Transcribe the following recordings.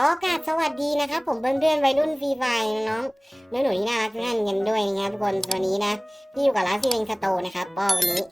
ก็กราบสวัสดีนะครับผมเพื่อนๆวัยรุ่นฟรีไฟน้องน้องหนูๆที่น่ารักทุกท่านกันด้วยนะครับทุกคนวันนี้นะพี่อยู่กับร้านซีเรนคาโตนะครับก็วันนี้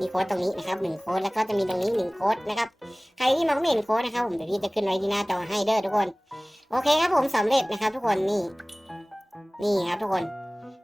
มีโค้ดตรงนี้นะครับหนึ่งโค้ดแล้วก็จะมีตรงนี้หนึ่งโค้ดนะครับใครที่มองไม่เห็นโค้ดนะครับผมเดี๋ยวพี่จะขึ้นไว้ที่หน้าจอให้เด้อทุกคน โอเคครับผมสำเร็จนะครับ ทุกคนนี่ นี่ครับทุกคน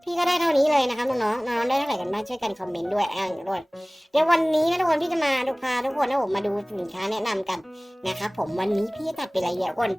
พี่ก็ได้เท่านี้เลยนะครับน้องๆน้องได้เท่าไหร่กันบ้างช่วยกันคอมเมนต์ด้วยอ่าทุกคนเดี๋ยววันนี้นะทุกคนพี่จะมาดูพาทุกคนนะผมมาดูสินค้าแนะนำกันนะครับผมวันนี้พี่จะตัดเป็นอะไรเอียวทุกคน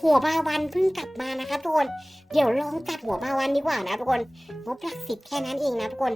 หัวบาวันเพิ่งกลับมานะครับทุกคนเดี๋ยวลองตัดหัวบาวันดีกว่านะทุกคนงบหลักสิบแค่นั้นเองนะทุกคน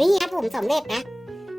นี่ครับผมสำเร็จนะ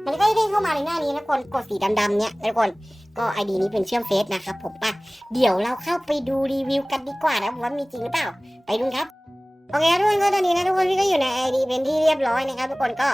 มันก็ได้เข้ามาในหน้านี้นะคนกดสีดำๆเนี่ยทุกคนก็ไอดีนี้เป็นเชื่อมเฟซนะครับผมป่ะเดี๋ยวเราเข้าไปดูรีวิวกันดีกว่านะว่ามีจริงหรือเปล่า ไปดูครับ โอเคทุกคนก็ตอนนี้นะทุกคนพี่ก็อยู่ในไอดีเป็นที่เรียบร้อยนะครับทุกคนก็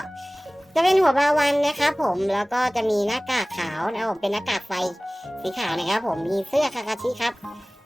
จะเป็นหัวบาวันนะครับผมแล้วก็จะมีหน้ากากขาวนะครับผมเป็นหน้ากากไฟสีขาวนะครับผมมีเสื้อคาคาชิครับ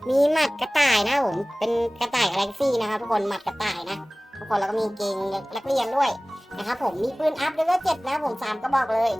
มีหมัดกระต่ายนะครับผมเป็นกระต่ายกาแล็กซี่นะครับทุกคนหมัดกระต่ายนะทุกคนแล้วก็มีเกงนักเรียนด้วยนะครับผมมีปืนอัพเลเวลเจ็ดนะครับผมสามกระบอกเลย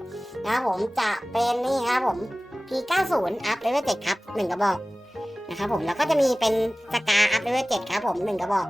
นะครับผมจะเป็นนี่ครับผม P90 อัพเลเวลเจ็ดครับหนึ่งกระบอกนะครับผมแล้วก็จะมีเป็นสกาอัพเลเวลเจ็ดครับผมหนึ่งกระบอก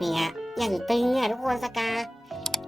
นี่ฮะอย่างตึงอะทุกคนสกา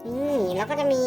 นี่แล้วก็จะมี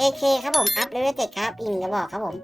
AK ครับผม อัพเลเวลเจ็ดครับอีกหนึ่งกระบอกครับผม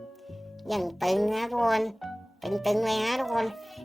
อย่างตึงนะทุกคน เป็นตึงเลยฮะทุกคน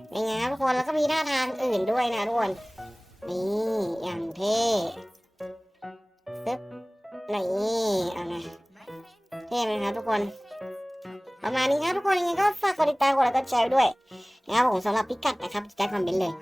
เป็นไงครับทุกคน แล้วก็มีท่าทางอื่นด้วยนะทุกคน นี่ อย่างเท่ซึบนี่เอาไงเท่ไหมครับทุกคน ประมาณนี้ครับทุกคนยังไงก็ฝากกดติดตามกดไลค์กดแชร์ด้วยนะครับผมสำหรับพิกัดนะครับจะได้คอมเมนต์เลย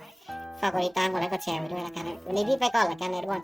ฝากกดติดตามกดไลค์กดแชร์ไปด้วยละกันนะวันนี้พี่ไปก่อนละกันนะทุกคน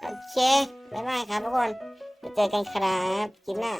โอเคบ๊ายบายครับทุกคนเจอกันครับคลิปหน้า